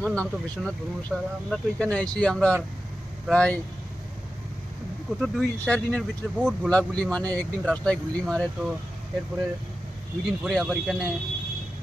আমার নাম তো বিশ্বনাথ বর্মন স্যার। আমরা তো এখানে আইসি আমরা প্রায় কত দুই, চার দিনের ভিতরে বহুত গোলাগুলি মানে একদিন রাস্তায় গুলি মারে তো, এরপরে দুই দিন পরে আবার এখানে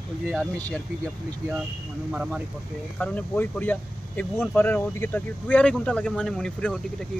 ওই যে আর্মি সিআরপি দিয়া, পুলিশ দিয়া মানুষ মারামারি করবে এর কারণে বই করিয়া এই ভুবন পাড়ের ওদিকে তাকি দুই আড়াই ঘণ্টা লাগে মানে মণিপুরের ওদিকে তাকি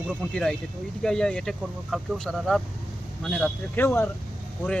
উগ্রপন্থীরা আইছে। তো ওইদিকে আইয়া অ্যাটাক করব। কালকেও সারা রাত মানে রাত্রে কেউ আর করে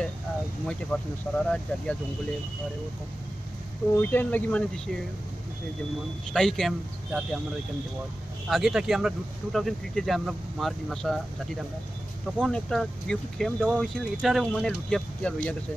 ঘুমাইতে পারছে না। সারা রাত জালিয়া জঙ্গলে ওরকম। তো ওইটাই লাগি মানে দিছে যেমন স্থায়ী ক্যাম্প যাতে আমরা এখানে দেওয়া হয় আগে থাকি আমরা টু থাউজেন্ড থ্রিতে যে আমরা মার ডিমাসা জাতিডাঙ্গা তখন একটা যেহেতু ক্যাম্প দেওয়া হয়েছিল। এটারেও মানে লুটিয়া ফুটিয়া লইয়া গেছে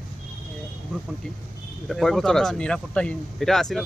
আছে? নিরাপত্তাহীন এটা আসিল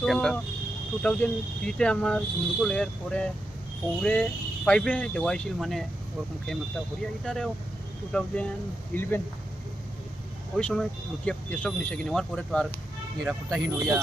টু? থাউজেন্ড থ্রিতে আমার গন্ডগোল এর পরে ফোরে ফাইভে দেওয়া হয়েছিল মানে ওরকম ক্যাম্প একটা করিয়া। এটারেও টু থাউজেন্ড ইলেভেন ওই সময় লুটিয়া এসব নিষেধ নেওয়ার পরে তো আর নিরাপত্তাহীন হইয়া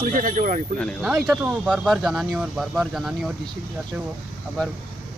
না এটা তো বারবার জানানি ওর বারবার জানানি ওর ডিসি আছেও আবার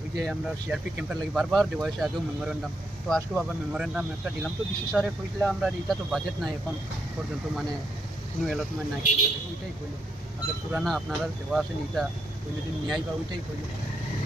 ওই যে আমরা সিআরপি ক্যাম্পের লাগে বারবার দেওয়া হয়েছে আগেও মেমোরেন্ডাম তো আজকেও আবার মেমোরেন্ডাম একটা দিলাম। তো ডিসি স্যারে কইলে আমরা এটা তো বাজেট নাই এখন পর্যন্ত মানে কোনো অ্যালটমেন্ট নাই। ওইটাই কইল। আগে পুরানা আপনারা দেওয়া আছেন এটা কইলে দিন নিয়াই বা ওইটাই কইল।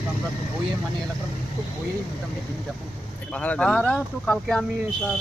তো আমরা তো বইয়ে মানে এলাকার তো বইয়েই মোটামুটি দিন যাপন পাহারা তো কালকে আমি স্যার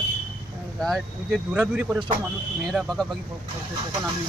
রাত ওই যে দূরাদূরি করে সব মানুষ মেয়েরা বাগাবাগি কর- করছে। তখন আমি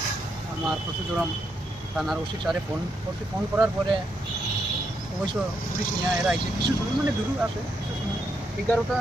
আমার প্রচুরম থানার ওসি স্যারে ফোন করছি। ফোন করার পরে অবশ্য পুলিশ নিয়ে এরা আইছে কিছু সময় মানে দূর আসে কিছু সময়। এগারোটা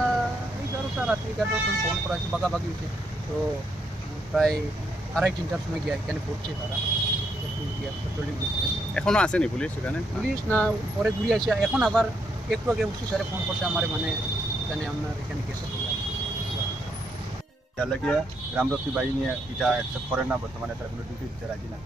এগারোটা রাত্রি এগারোটার সময় ফোন করা হয়েছে বাগাবাগি হয়েছে। তো প্রায় আড়াই তিনটার সময় গিয়ে এখানে পড়ছে তারা। এখনও আসেনি পুলিশ এখানে পুলিশ না পরে ঘুরে আসে। এখন আবার একটু আগে উঠছি স্যারে ফোন করছে আমার মানে এখানে আপনার এখানে গেছে। লাগিয়ে গ্রামরক্ষী বাহিনী এটা অ্যাকসেপ্ট করে না বর্তমানে তারা কোনো ডিউটি দিতে রাজি না।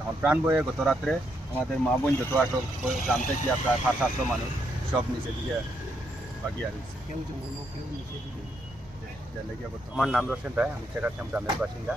এখন প্রাণ বয়ে গত রাত্রে আমাদের মা বোন যত আটক গ্রাম থেকে প্রায় সাত সাতশো মানুষ সব নিচে দিয়ে বাগিয়ে রয়েছে। কেউ জঙ্গল কেউ নিচে আমার নাম রোশন রায় আমি চেকারচাম গ্রামের বাসিন্দা।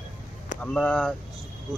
আমরা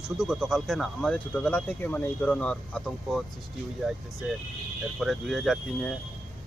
শুধু গতকালকে না আমাদের ছোটোবেলা থেকে মানে এই ধরনের আতঙ্ক সৃষ্টি হয়ে যাইতেছে। এরপরে দুই হাজার তিনে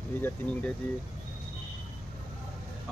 দুই হাজার তিন ইংরেজি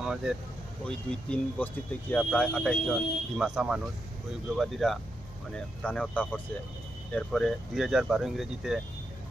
আমাদের ওই দুই, তিন বস্তি থেকে প্রায় আঠাইশ জন ডিমাসা মানুষ, ওই উগ্রবাদীরা মানে প্রাণে হত্যা করছে। এরপরে দুই হাজার বারো ইংরেজিতে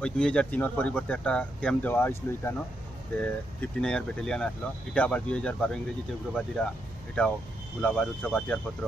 ওই দুই হাজার তিনের পরিবর্তে একটা ক্যাম্প দেওয়া হয়েছিল এখানেও, যে ফিফটিন ইয়ার ব্যাটালিয়ান আসলো। এটা আবার দুই হাজার বারো ইংরেজিতে উগ্রবাদীরা এটাও গোলাবারুদ সব হাতিয়ারপত্র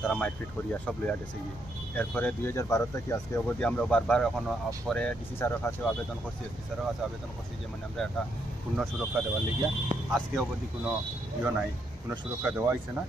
তারা মাইটফিট করিয়া সব লইয়া গেছে কি এরপরে দুই হাজার বারো থেকে আজকে অবধি আমরা বারবার এখন পরে ডিসি স্যারের কাছেও আবেদন করছি, এসপি স্যারের কাছে আবেদন করছি যে মানে আমরা একটা পূর্ণ সুরক্ষা দেওয়ার লেগিয়া আজকে অবধি কোনো ইয়ে নাই, কোনো সুরক্ষা দেওয়া হয়েছে না।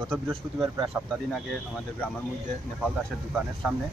গত বৃহস্পতিবার প্রায় সপ্তাহ দিন আগে আমাদের গ্রামের মধ্যে নেপাল দাসের দোকানের সামনে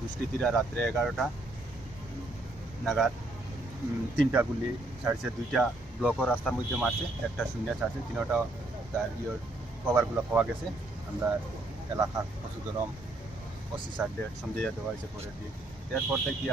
দুষ্কৃতীরা রাত্রে এগারোটা নাগাদ তিনটা গুলি ছাড়ছে, দুইটা ব্লকও রাস্তার মধ্যে মারছে, একটা শূন্য ছাড়ছে তিনটা তার ইয়ে কভারগুলো পাওয়া গেছে। আমরা এলাকার পশুধরম অসি স্যারদের সন্দেহ দেওয়া হয়েছে পরে দিয়ে। এরপর থেকে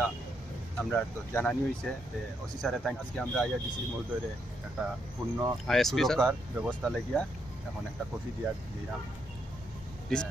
আমরা তো জানানি হয়েছে যে অসি স্যারের তাই আজকে আমরা আইয়া ডিসি মহোদয়ের একটা পূর্ণ স্যার? সুরক্ষার ব্যবস্থা লাগিয়া এখন একটা কফি দিয়া দিলাম। ডিস-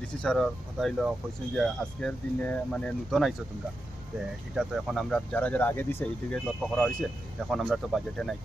ডিসি স্যারের কথা হইল কইছেন যে আজকের দিনে মানে নতুন আইছো তোমরা। এটা তো এখন আমরা যারা যারা আগে দিছে এই দিকে লক্ষ্য করা হয়েছে এখন আমরা তো বাজেটে নাই।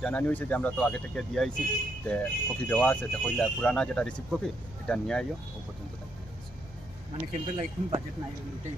জানানি হয়েছে যে আমরা তো আগে থেকে দিয়ে আইছি তে কপি দেওয়া আছে তো কইলা পুরানা যেটা রিসিভ কপি এটা নিয়ে আইও ও পর্যন্ত। থাকবে। মানে ক্যাম্পের লাগে কোনো বাজেট নাই ওইটাই